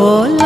Hola.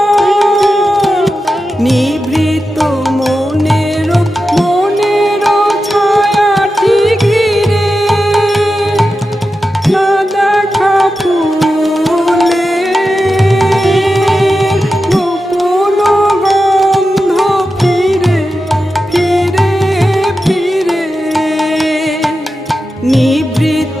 নিবৃত্ত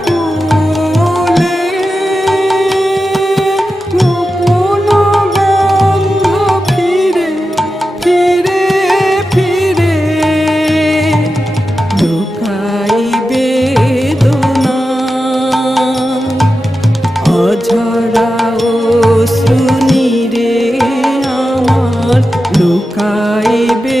যাইবে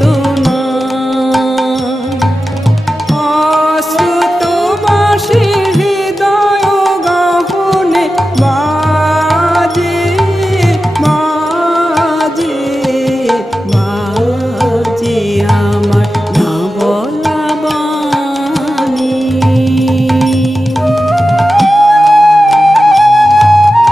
দো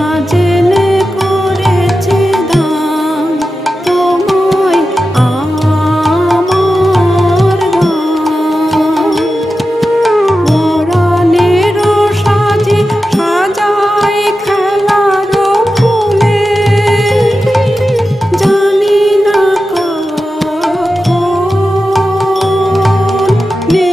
রাজে